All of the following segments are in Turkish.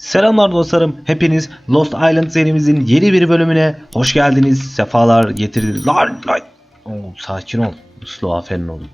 Selamlar dostlarım. Hepiniz Lost Island serimizin yeni bir bölümüne hoş geldiniz. Sefalar getirdiniz. Lan lan. Oo, sakin ol. Uslu aferin oğlum.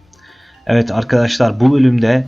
Evet arkadaşlar bu bölümde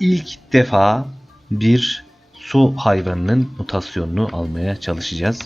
ilk defa bir su hayvanının mutasyonunu almaya çalışacağız.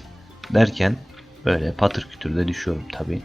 Derken böyle patır kütür de düşüyorum tabi.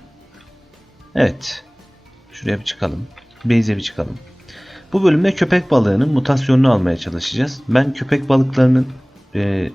Evet. Şuraya bir çıkalım. Base'e bir çıkalım. Bu bölümde köpek balığının mutasyonunu almaya çalışacağız. Ben köpek balıklarının e,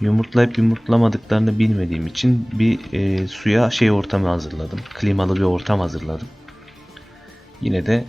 yumurtlayıp yumurtlamadıklarını bilmediğim için bir e, suya şey ortamı hazırladım. Klimalı bir ortam hazırladım. Yine de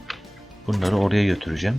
bunları oraya götüreceğim.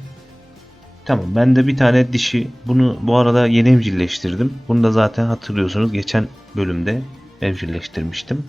Tamam ben de bir tane dişi bunu bu arada yeni evcilleştirdim. Bunu da zaten hatırlıyorsunuz geçen bölümde evcilleştirmiştim.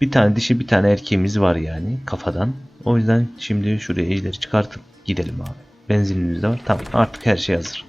Bir tane dişi bir tane erkeğimiz var yani kafadan. O yüzden şimdi şuraya ejderi çıkartıp gidelim abi. Benzinimiz de var. Tamam artık her şey hazır.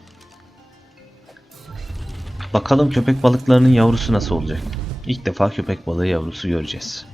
Bakalım köpek balıklarının yavrusu nasıl olacak. İlk defa köpek balığı yavrusu göreceğiz.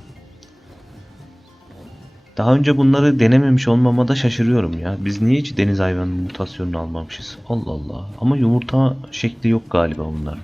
Daha önce bunları denememiş olmama da şaşırıyorum ya. Biz niye hiç deniz hayvanının mutasyonunu almamışız? Allah Allah. Ama yumurta şekli yok galiba bunların.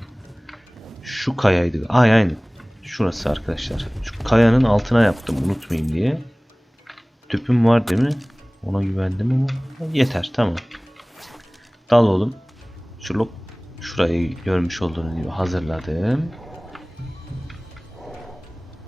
Şu kayaydı. Ay aynı. Şurası arkadaşlar. Şu kayanın altına yaptım unutmayayım diye. Tüpüm var değil mi? Ona güvendim ama yeter tamam. Dal oğlum. Şurluk şurayı görmüş olduğunuz gibi hazırladım.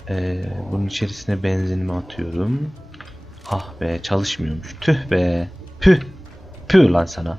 Ee, bunun içerisine benzinimi atıyorum. Ah be çalışmıyormuş. Tüh be. Püh. Püh lan sana.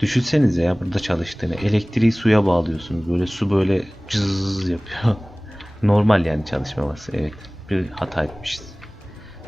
Düşünsenize ya burada çalıştığını. Elektriği suya bağlıyorsunuz. Böyle su böyle cız yapıyor. Normal yani çalışmaması. Evet. Bir hata etmişiz.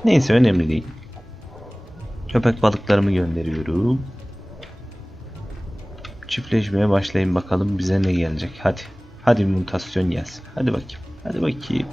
Neyse önemli değil. Köpek balıklarımı gönderiyorum. Çiftleşmeye başlayın bakalım bize ne gelecek. Hadi. Hadi mutasyon gelsin. Hadi bakayım. Hadi bakayım.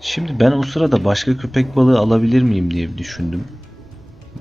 Şimdi ben o sırada başka köpek balığı alabilir miyim diye düşündüm.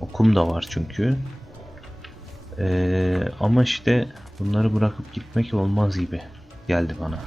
Okum da var çünkü. Ee, ama işte bunları bırakıp gitmek olmaz gibi geldi bana.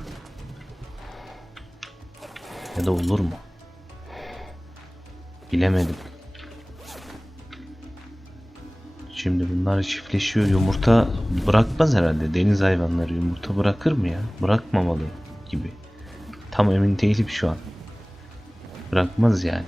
Ya da olur mu? Bilemedim. Şimdi bunlar çiftleşiyor. Yumurta bırakmaz herhalde. Deniz hayvanları yumurta bırakır mı ya? Bırakmamalı gibi. Tam emin değilim şu an. Bırakmaz yani.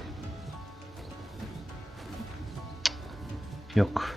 Yok.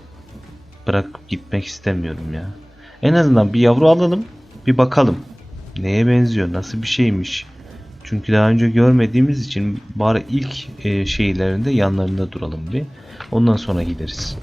Bırakıp gitmek istemiyorum ya. En azından bir yavru alalım. Bir bakalım. Neye benziyor? Nasıl bir şeymiş? Çünkü daha önce görmediğimiz için bari ilk e, şeylerinde yanlarında duralım bir. Ondan sonra gideriz.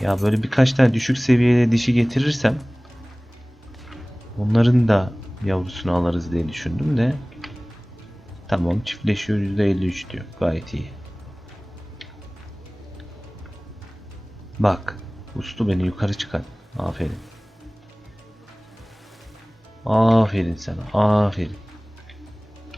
Ya böyle birkaç tane düşük seviyede dişi getirirsem onların da yavrusunu alırız diye düşündüm de tamam çiftleşiyor %53 diyor. Gayet iyi. Bak. Uslu beni yukarı çıkar. Aferin. Aferin sana. Aferin.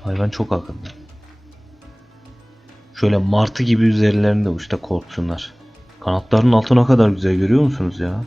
Hayvan çok akıllı. Şöyle martı gibi üzerlerinde uçta korksunlar. Kanatlarının altı ne kadar güzel görüyor musunuz ya?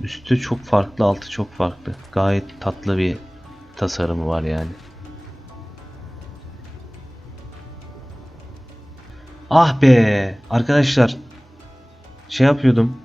Üstü çok farklı, altı çok farklı. Gayet tatlı bir tasarımı var yani. Ah be! Arkadaşlar şey yapıyordum.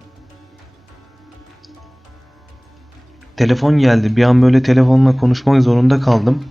Telefon geldi. Bir an böyle telefonla konuşmak zorunda kaldım.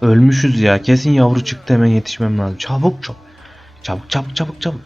Ölmüşüz ya. Kesin yavru çıktı hemen yetişmem lazım. Çabuk çabuk. Çabuk çabuk çabuk çabuk.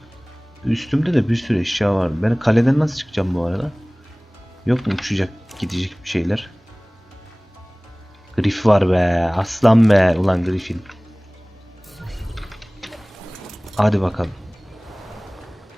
Üstümde de bir sürü eşya var. Ben kaleden nasıl çıkacağım bu arada? Yok mu uçacak gidecek bir şeyler? Grif var be. Aslan be. Ulan Griffin. Hadi bakalım.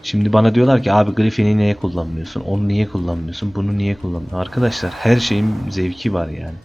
Şimdi bana diyorlar ki abi Griffin'i niye kullanmıyorsun? Onu niye kullanmıyorsun? Bunu niye kullanmıyorsun? Arkadaşlar her şeyin zevki var yani.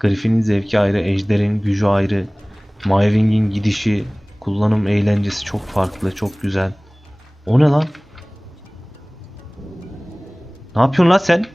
Griffin'in zevki ayrı, Ejder'in gücü ayrı, Mywing'in gidişi, kullanım eğlencesi çok farklı, çok güzel. O ne lan? Ne yapıyorsun lan sen?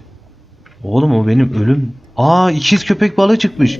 Oğlum o benim ölüm. Aa ikiz köpek balığı çıkmış.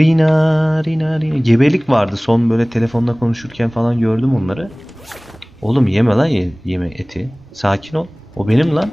Rina, Rina, Rina. Gebelik vardı. Son böyle telefonda konuşurken falan gördüm onları. Oğlum yeme lan ye- yeme eti. Sakin ol. O benim lan.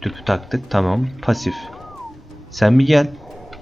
Tüpü taktık. Tamam. Pasif. Sen bir gel.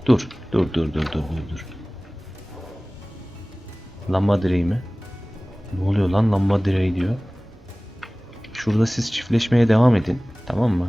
Dur. Dur dur dur dur dur dur. Lamba direği mi? Ne oluyor lan lamba direği diyor. Şurada siz çiftleşmeye devam edin. Tamam mı?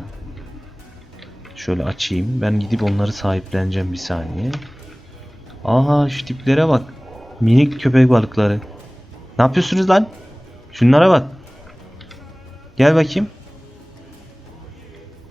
Şöyle açayım. Ben gidip onları sahipleneceğim bir saniye. Aha şu tiplere bak. Minik köpek balıkları. Ne yapıyorsunuz lan? Şunlara bak. Gel bakayım.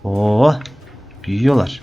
Oo, büyüyorlar.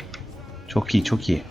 Çok iyi, çok iyi.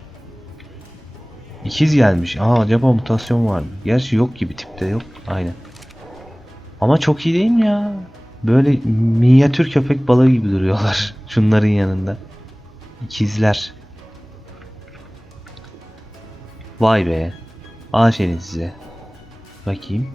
İkiz gelmiş. Aa acaba mutasyon var mı? Gerçi yok gibi tipte yok. Aynen. Ama çok iyi değil mi ya? Böyle minyatür köpek balığı gibi duruyorlar. Şunların yanında. İkizler. Vay be. Aferin size. Bakayım.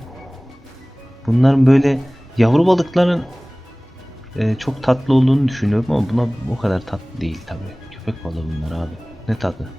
Bunların böyle yavru balıkların e, çok tatlı olduğunu düşünüyorum ama buna o kadar tatlı değil tabi. Köpek balığı bunlar abi. Ne tadı?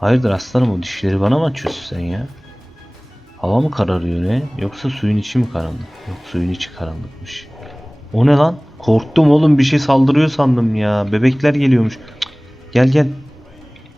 Hayırdır aslanım o dişleri bana mı açıyorsun sen ya? Hava mı kararıyor ne? Yoksa suyun içi mi karanlık? Yok suyun içi karanlıkmış. O ne lan? Korktum oğlum bir şey saldırıyor sandım ya. Bebekler geliyormuş. Gel gel.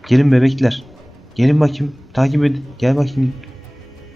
Gelin bebekler. Gelin bakayım. Takip edin. Gel bakayım.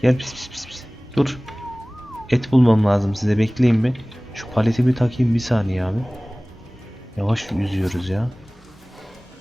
Gel pis pis pis pis. Dur. Et bulmam lazım size bekleyin bir. Şu paleti bir takayım bir saniye abi. Yavaş yüzüyoruz ya.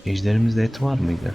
Ejderimizde et var mıydı?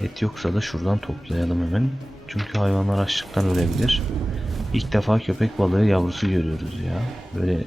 Et yoksa da şuradan toplayalım hemen. Çünkü hayvanlar açlıktan ölebilir. İlk defa köpek balığı yavrusu görüyoruz ya. Böyle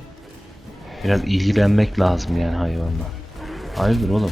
biraz ilgilenmek lazım yani hayvanla. Hayırdır oğlum?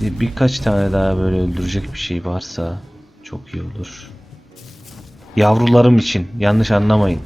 Bir, birkaç tane daha böyle öldürecek bir şey varsa çok iyi olur. Yavrularım için yanlış anlamayın.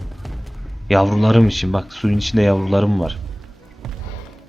Yavrularım için bak suyun içinde yavrularım var.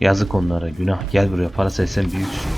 Yazık onlara günah gel buraya para sen büyüksün.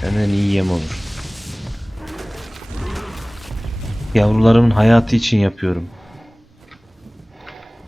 Senden iyi yem olur. Yavrularımın hayatı için yapıyorum.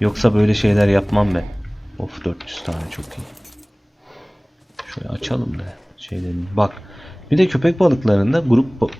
Yoksa böyle şeyler yapmam ben. Of 400 tane çok iyi. Şöyle açalım da şeylerini. Bak bir de köpek balıklarında grup bu-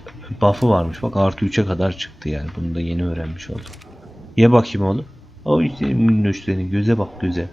buff'ı varmış. Bak artı 3'e kadar çıktı yani. Bunu da yeni öğrenmiş oldum. Ye bakayım oğlum. O işte minnoş seni. Göze bak göze.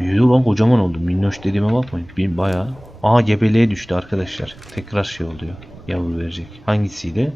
Büyüdü lan kocaman oldu. Minnoş dediğime bakmayın. Bir bayağı. Aha gebeliğe düştü arkadaşlar. Tekrar şey oluyor. Yavru verecek. Hangisiydi?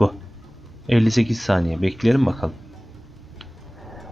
Bu. 58 saniye. Bekleyelim bakalım.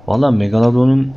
Valla Megalodon'un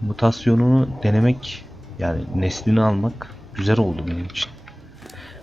mutasyonunu denemek yani neslini almak güzel oldu benim için.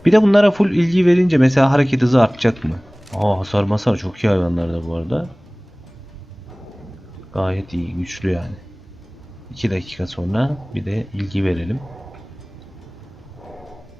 Bir de bunlara full ilgi verince mesela hareket hızı artacak mı? Aa hasar masar çok iyi hayvanlarda bu arada. Gayet iyi güçlü yani. 2 dakika sonra bir de ilgi verelim.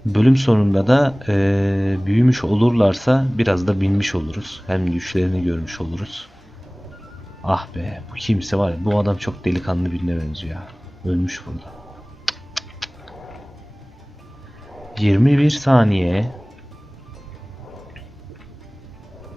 Bölüm sonunda da eee, büyümüş olurlarsa biraz da binmiş oluruz. Hem güçlerini görmüş oluruz. Ah be bu kimse var ya bu adam çok delikanlı birine benziyor. Ölmüş burada. 21 saniye.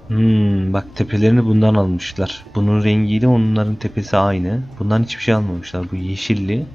Hmm, bak tepelerini bundan almışlar. Bunun rengiyle onların tepesi aynı. Bundan hiçbir şey almamışlar. Bu yeşilli.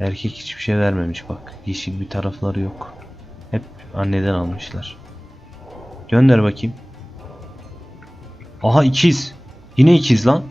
Erkek hiçbir şey vermemiş bak. Yeşil bir tarafları yok. Hep anneden almışlar. Gönder bakayım. Aha ikiz. Yine ikiz lan.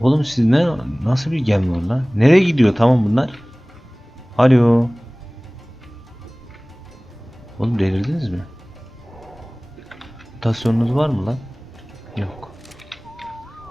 Oğlum siz ne nasıl bir gem var lan? Nereye gidiyor tamam bunlar? Alo. Oğlum delirdiniz mi? Mutasyonunuz var mı lan? Yok.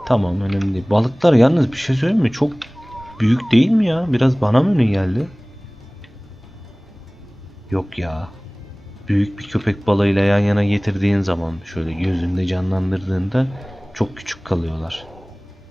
Tamam önemli değil. Balıklar yalnız bir şey söyleyeyim mi? Çok büyük değil mi ya? Biraz bana mı öyle geldi? Yok ya. Büyük bir köpek balığıyla yan yana getirdiğin zaman şöyle gözünde canlandırdığında çok küçük kalıyorlar.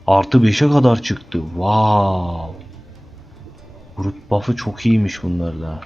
Artı 5'e kadar çıktı. Wow. Grup buff'ı çok iyiymiş bunlarda.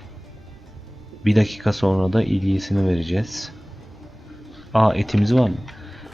Bir dakika sonra da ilgisini vereceğiz. Aa etimiz var mı?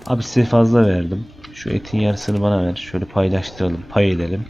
Abi size fazla verdim. Şu etin yarısını bana ver. Şöyle paylaştıralım. Pay edelim.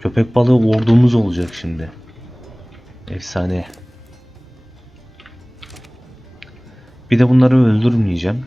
Köpek balığı ordumuz olacak şimdi. Efsane. Bir de bunları öldürmeyeceğim.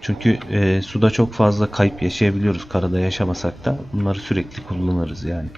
Çünkü e, suda çok fazla kayıp yaşayabiliyoruz. Karada yaşamasak da bunları sürekli kullanırız yani.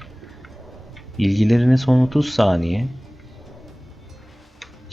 İlgilerine son 30 saniye.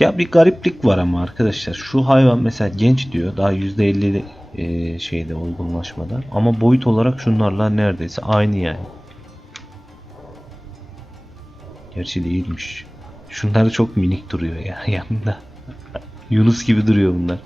Ya bir gariplik var ama arkadaşlar. Şu hayvan mesela genç diyor. Daha %50 e, şeyde olgunlaşmada. Ama boyut olarak şunlarla neredeyse aynı yani. Gerçi değilmiş. Şunlar çok minik duruyor ya yanında. Yunus gibi duruyor bunlar.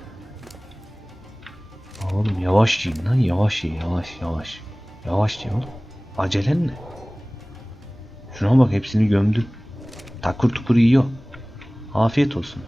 Oğlum yavaş yiyin lan yavaş ye yavaş yavaş. Yavaş ye oğlum. Acelen ne? Şuna bak hepsini gömdü. Takur tukur yiyor. Afiyet olsun.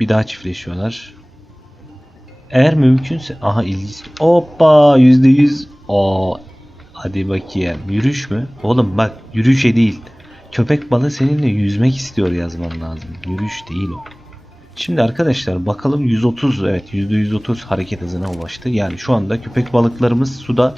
Bir daha çiftleşiyorlar. Eğer mümkünse aha ilgisi. Hoppa yüzde yüz. O hadi bakayım. Yürüyüş mü? Oğlum bak yürüyüşe değil. Köpek balığı seninle yüzmek istiyor yazman lazım. Yürüyüş değil o. Şimdi arkadaşlar bakalım 130 evet %130 hareket hızına ulaştı. Yani şu anda köpek balıklarımız suda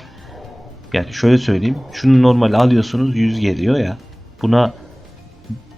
yani şöyle söyleyeyim. Şunu normal alıyorsunuz 100 geliyor ya. Buna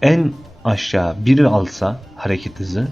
en aşağı biri alsa hareket hızı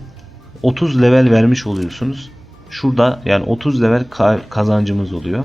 30 level vermiş oluyorsunuz. Şurada yani 30 level ka- kazancımız oluyor.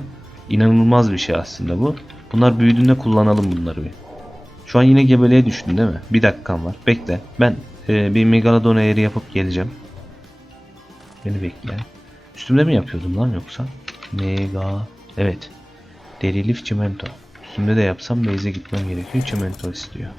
İnanılmaz bir şey aslında bu. Bunlar büyüdüğünde kullanalım bunları bir. Şu an yine gebeliğe düştün değil mi? Bir dakikam var. Bekle. Ben e, bir megalodon eğri yapıp geleceğim. Beni bekle. Üstümde mi yapıyordum lan yoksa? Mega. Evet. Deri lif çimento. Üstümde de yapsam base'e gitmem gerekiyor. Çimento istiyor.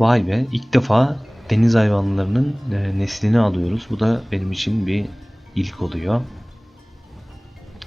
Vay be ilk defa deniz hayvanlarının e, neslini alıyoruz. Bu da benim için bir ilk oluyor.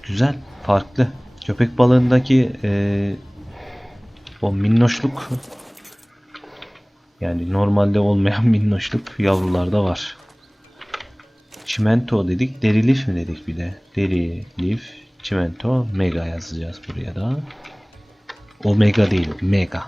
Güzel, farklı. Köpek balığındaki e, o minnoşluk yani normalde olmayan minnoşluk yavrularda var. Çimento dedik, deri lif mi dedik bir de? Deri lif, çimento, mega yazacağız buraya da. Omega değil, mega.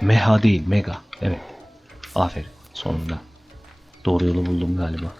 Meha değil, mega. Evet. Aferin. Sonunda. Doğru yolu buldum galiba.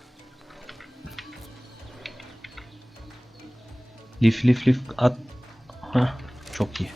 Lif lif lif at. Hah, çok iyi.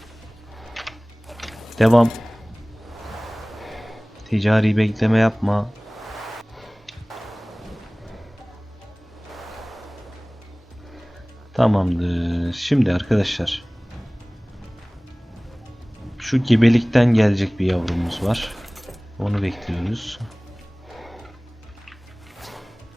Devam. Ticari bekleme yapma. Tamamdır. Şimdi arkadaşlar. Şu gebelikten gelecek bir yavrumuz var. Onu bekliyoruz.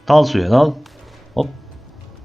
Dal suya dal. Hop.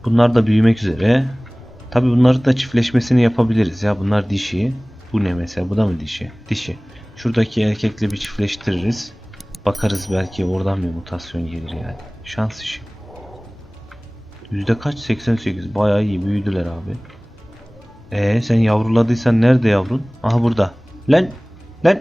Bunlar da büyümek üzere. Tabi bunları da çiftleşmesini yapabiliriz ya. Bunlar dişi. Bu ne mesela? Bu da mı dişi? Dişi. Şuradaki erkekle bir çiftleştiririz. Bakarız belki oradan bir mutasyon gelir yani. Şans işi. Yüzde kaç? 88. Bayağı iyi büyüdüler abi. Ee sen yavruladıysan nerede yavrun? Aha burada. Lan! Lan!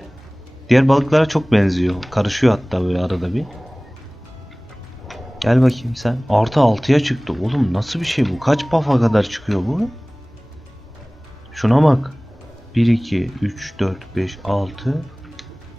Diğer balıklara çok benziyor. Karışıyor hatta böyle arada bir. Gel bakayım sen. Artı 6'ya çıktı. Oğlum nasıl bir şey bu? Kaç buff'a kadar çıkıyor bu? Şuna bak. 1, 2, 3, 4, 5, 6.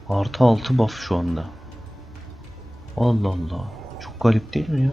Artı 6 buff şu anda. Allah Allah. Çok garip değil mi ya?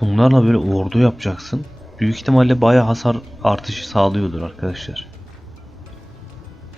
Bunlarla böyle ordu yapacaksın. Büyük ihtimalle bayağı hasar artışı sağlıyordur arkadaşlar.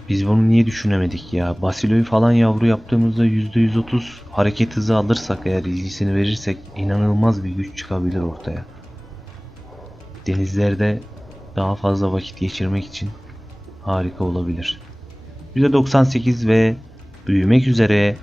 Biz bunu niye düşünemedik ya? Basilo'yu falan yavru yaptığımızda %130 hareket hızı alırsak eğer ilgisini verirsek inanılmaz bir güç çıkabilir ortaya. Denizlerde daha fazla vakit geçirmek için harika olabilir. %98 ve büyümek üzere.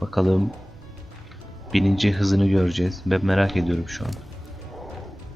Bakalım bininci hızını göreceğiz. Ben merak ediyorum şu an.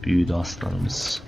Büyüdü aslanımız.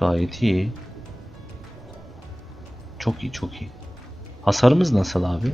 Gayet iyi. Çok iyi çok iyi. Hasarımız nasıl abi?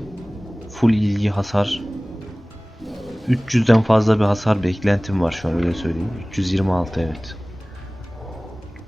Full ilgi hasar. 300'den fazla bir hasar beklentim var şu an öyle söyleyeyim. 326 evet.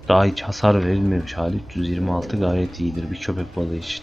Daha hiç hasar verilmemiş hali 326 gayet iyidir bir köpek balığı için.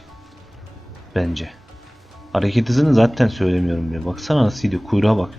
Bence. Hareket hızını zaten söylemiyorum bile. Baksana nasıl gidiyor kuyruğa bak.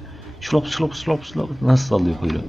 Slop slop slop slop nasıl alıyor kuyruğu.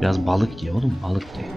Biraz balık ye oğlum balık ye.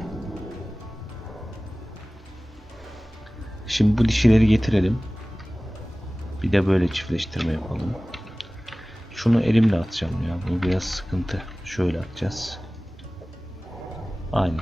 Şimdi bu dişileri getirelim. Bir de böyle çiftleştirme yapalım. Şunu elimle atacağım ya. Bu biraz sıkıntı. Şöyle atacağız. Aynen.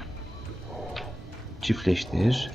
Çiftleştir.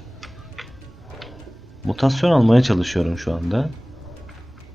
Mutasyon almaya çalışıyorum şu anda.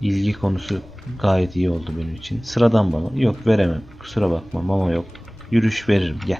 İlgi konusu gayet iyi oldu benim için. Sıradan bana. Yok veremem. Kusura bakma mama yok. Yürüyüş veririm. Gel.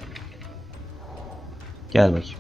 Gel bakayım.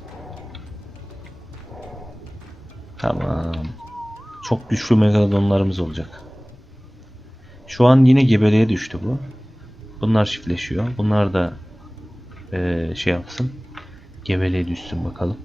Tamam. Çok güçlü megalodonlarımız olacak. Şu an yine gebeliğe düştü bu. Bunlar çiftleşiyor. Bunlar da eee, şey yapsın. Gebeliğe düşsün bakalım.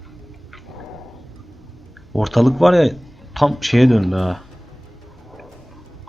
Ortalık var ya tam şeye döndü ha.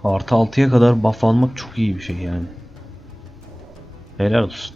Artı 6'ya kadar buff almak çok iyi bir şey yani. Helal olsun.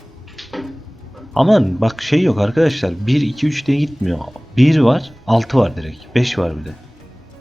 Aman bak şey yok arkadaşlar. 1, 2, 3 diye gitmiyor. 1 var, 6 var direkt. 5 var bir de.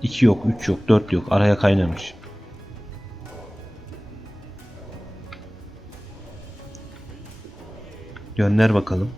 2 yok, 3 yok, 4 yok. Araya kaynamış. Gönder bakalım.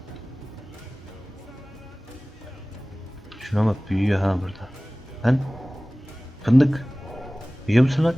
Şuna bak büyüyor ha burada. Lan fındık. Büyüyor musun lan?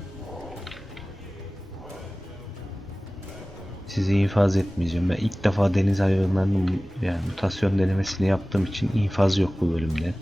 Sizi infaz etmeyeceğim. Ben ilk defa deniz hayvanlarının yani mutasyon denemesini yaptığım için infaz yok bu bölümde.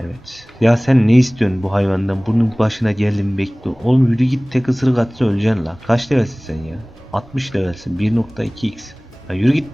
Evet. Ya sen ne istiyorsun bu hayvandan? Bunun başına geldim bekliyor. Oğlum yürü git tek ısırık atsa öleceksin lan. Kaç levelsin sen ya? 60 levelsin. 1.2x. Ya yürü git.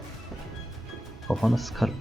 Kafana sıkarım.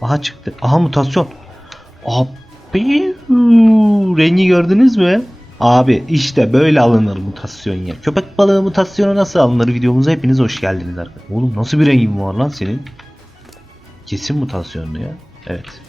Aha çıktı. Aha mutasyon. Abi rengi gördünüz mü? Abi işte böyle alınır mutasyon ya. Köpek balığı mutasyonu nasıl alınır videomuza hepiniz hoş geldiniz arkadaşlar. Oğlum nasıl bir rengin var lan senin? Kesin mutasyonlu ya. Evet.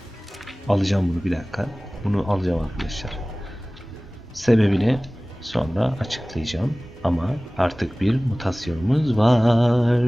Alacağım bunu bir dakika. Bunu alacağım arkadaşlar. Sebebini sonra açıklayacağım. Ama artık bir mutasyonumuz var.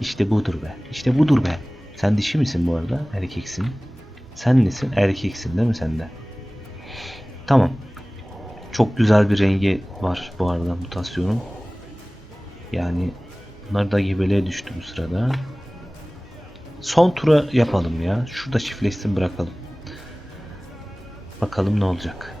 İşte budur be. İşte budur be. Sen dişi misin bu arada? Erkeksin. Sen nesin? Erkeksin değil mi sen de? Tamam. Çok güzel bir rengi var bu arada mutasyonun. Yani bunlar da gebeliğe düştü bu sırada. Son tura yapalım ya. Şurada çiftleşsin bırakalım. Bakalım ne olacak.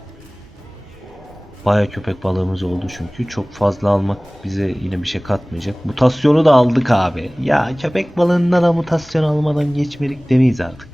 Baya köpek balığımız oldu çünkü. Çok fazla almak bize yine bir şey katmayacak. Mutasyonu da aldık abi. Ya köpek balığından da mutasyon almadan geçmedik demeyiz artık.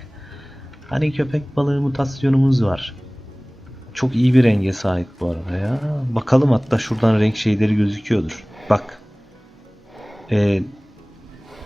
Hani köpek balığı mutasyonumuz var. Çok iyi bir renge sahip bu arada ya. Bakalım hatta şuradan renk şeyleri gözüküyordur. Bak. Ee,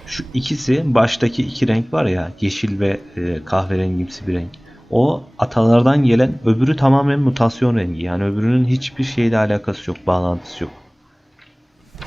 şu ikisi baştaki iki renk var ya yeşil ve e, kahverengimsi bir renk. O atalardan gelen öbürü tamamen mutasyon rengi. Yani öbürünün hiçbir şeyle alakası yok, bağlantısı yok.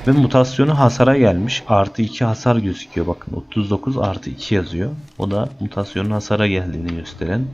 Ve mutasyonu hasara gelmiş. Artı 2 hasar gözüküyor. Bakın 39 artı 2 yazıyor. O da mutasyonun hasara geldiğini gösteren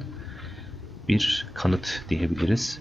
bir kanıt diyebiliriz.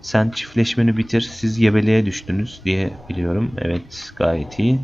Sen çiftleşmeni bitir. Siz gebeliğe düştünüz diye biliyorum. Evet gayet iyi.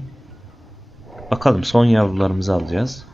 Bakalım son yavrularımızı alacağız.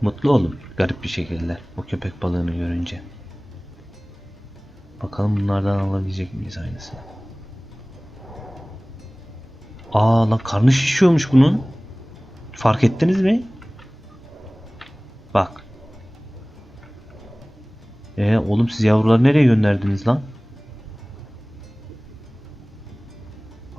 Mutlu olun garip bir şekilde o köpek balığını görünce. Bakalım bunlardan alabilecek miyiz aynısını. Aa lan karnı şişiyormuş bunun. Fark ettiniz mi? Bak. Ee oğlum siz yavruları nereye gönderdiniz lan?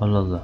Allah Allah.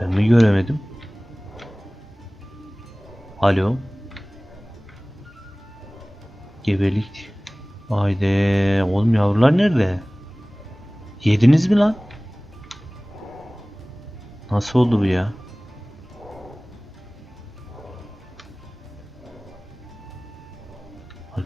Ben mi göremedim? Alo. Gebelik. Haydi. Oğlum yavrular nerede? Yediniz mi lan? Nasıl oldu bu ya?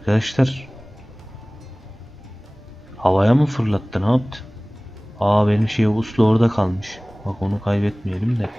Arkadaşlar havaya mı fırlattı ne yaptı? Aa benim şey uslu orada kalmış. Bak onu kaybetmeyelim de.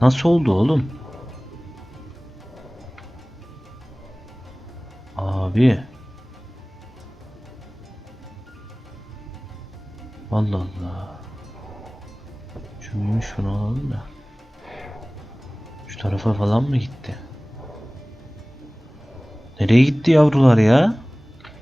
Nasıl oldu oğlum? Abi. Allah Allah. Şu büyümüş şunu alalım da. Şu tarafa falan mı gitti? Nereye gitti yavrular ya?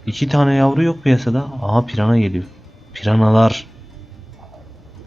İki tane yavru yok piyasada. Aha pirana geliyor. Piranalar.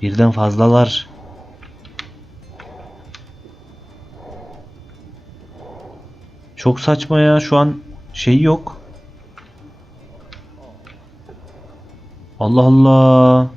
Birden fazlalar. Çok saçma ya şu an şey yok. Allah Allah.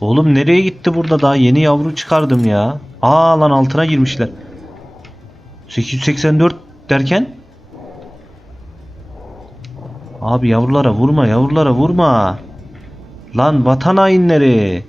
Oğlum nereye gitti burada daha yeni yavru çıkardım ya. Aa lan altına girmişler. 884 derken Abi yavrulara vurma yavrulara vurma. Lan vatan hainleri.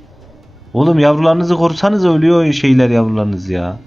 Oğlum yavrularınızı korusanız ölüyor şeyler yavrularınız ya.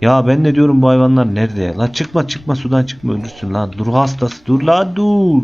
Ya ben de diyorum bu hayvanlar nerede? La çıkma çıkma sudan çıkma ölürsün lan. Dur hastası dur la dur.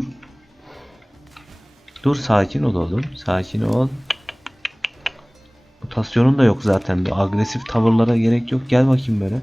Dur sakin ol oğlum. Sakin ol. Mutasyonun da yok zaten. Agresif tavırlara gerek yok. Gel bakayım böyle.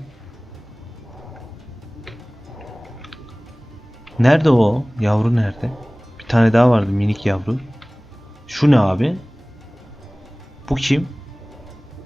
Nerede o? Yavru nerede? Bir tane daha vardı minik yavru. Şu ne abi? Bu kim?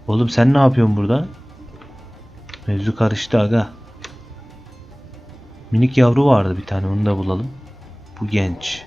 Oğlum sen ne yapıyorsun burada? Mevzu karıştı aga. Minik yavru vardı bir tane onu da bulalım. Bu genç.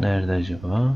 Nerede acaba?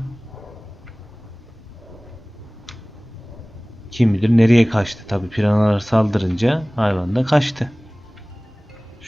Kim bilir nereye kaçtı. Tabi piranalar saldırınca hayvan da kaçtı.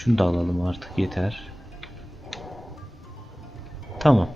Şunu da alalım artık yeter. Tamam.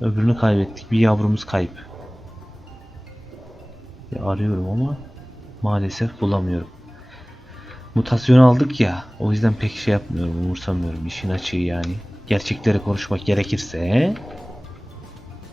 Öbürünü kaybettik. Bir yavrumuz kayıp. Ya arıyorum ama maalesef bulamıyorum. Mutasyon aldık ya. O yüzden pek şey yapmıyorum. Umursamıyorum. işin açığı yani. Gerçekleri konuşmak gerekirse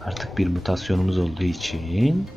artık bir mutasyonumuz olduğu için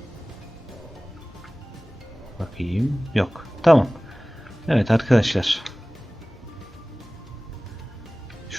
bakayım. Yok. Tamam. Evet arkadaşlar.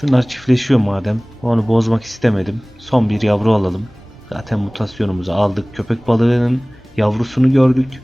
Şunlar çiftleşiyor madem. Onu bozmak istemedim. Son bir yavru alalım. Zaten mutasyonumuzu aldık. Köpek balığının yavrusunu gördük.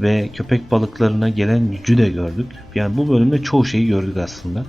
Ve köpek balıklarına gelen gücü de gördük. Yani bu bölümde çoğu şeyi gördük aslında.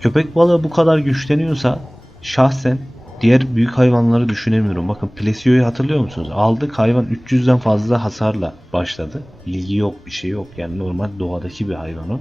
Köpek balığı bu kadar güçleniyorsa şahsen diğer büyük hayvanları düşünemiyorum. Bakın Plesio'yu hatırlıyor musunuz? Aldık hayvan 300'den fazla hasarla başladı. Bilgi yok bir şey yok. Yani normal doğadaki bir hayvan o.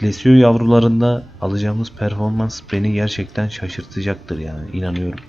Plesio yavrularında alacağımız performans beni gerçekten şaşırtacaktır yani inanıyorum.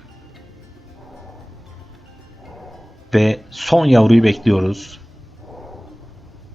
Ve son yavruyu bekliyoruz.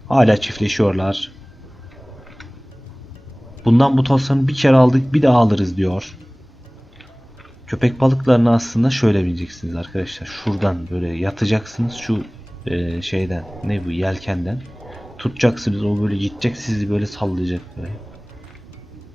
Hala çiftleşiyorlar. Bundan mutasyonu bir kere aldık bir daha alırız diyor. Köpek balıklarını aslında şöyle bileceksiniz arkadaşlar. Şuradan böyle yatacaksınız şu e, şeyden ne bu yelkenden. Tutacaksınız o böyle gidecek sizi böyle sallayacak böyle.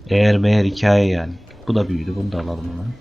Eğer meğer hikaye yani. Bu da büyüdü bunu da alalım hemen.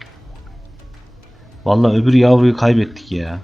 Vallahi öbür yavruyu kaybettik ya.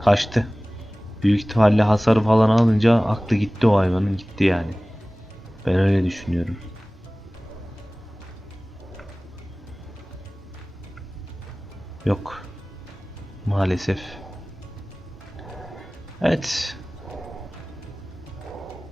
Kaçtı. Büyük ihtimalle hasarı falan alınca aklı gitti o hayvanın gitti yani. Ben öyle düşünüyorum. Yok. Maalesef. Evet.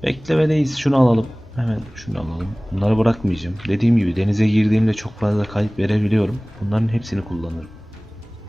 Beklemedeyiz. Şunu alalım. Hemen şunu alalım. Bunları bırakmayacağım. Dediğim gibi denize girdiğimde çok fazla kayıp verebiliyorum. Bunların hepsini kullanırım.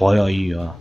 Bayağı iyi ya.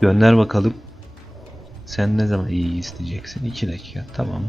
Gönder bakalım. Sen ne zaman iyi isteyeceksin? 2 dakika. Tamam.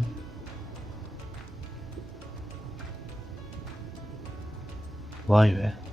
Vay be.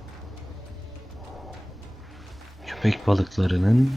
Köpek balıklarının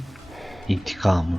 intikamı.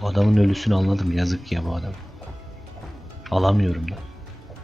Bu adamın ölüsünü anladım. Yazık ya bu adam. Alamıyorum da.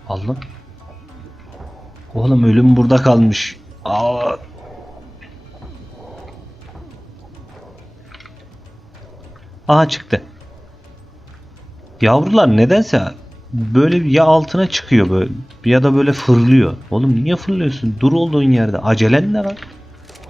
Al lan. Oğlum ölüm burada kalmış. Aa. Aha çıktı. Yavrular nedense böyle ya altına çıkıyor böyle ya da böyle fırlıyor. Oğlum niye fırlıyorsun? Dur olduğun yerde. Acelen ne var?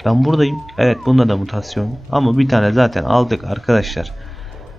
Ben buradayım. Evet bunda da mutasyon. Ama bir tane zaten aldık arkadaşlar.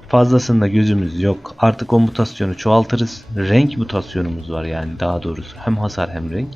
Fazlasında gözümüz yok. Artık o mutasyonu çoğaltırız. Renk mutasyonumuz var yani daha doğrusu. Hem hasar hem renk.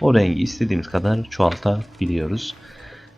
O rengi istediğimiz kadar çoğaltabiliyoruz.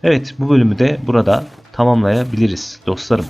Evet bu bölümü de burada tamamlayabiliriz dostlarım.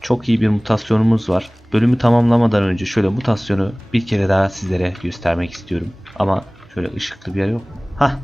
Çok iyi bir mutasyonumuz var. Bölümü tamamlamadan önce şöyle mutasyonu bir kere daha sizlere göstermek istiyorum. Ama şöyle ışıklı bir yer yok. Hah.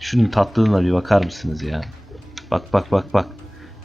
Şunun tatlılığına bir bakar mısınız ya? Bak bak bak bak.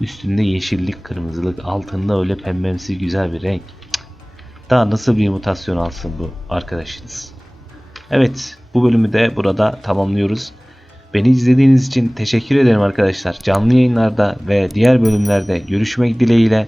Üstünde yeşillik, kırmızılık, altında öyle pembemsi güzel bir renk. Daha nasıl bir mutasyon alsın bu arkadaşınız? Evet, bu bölümü de burada tamamlıyoruz. Beni izlediğiniz için teşekkür ederim arkadaşlar. Canlı yayınlarda ve diğer bölümlerde görüşmek dileğiyle.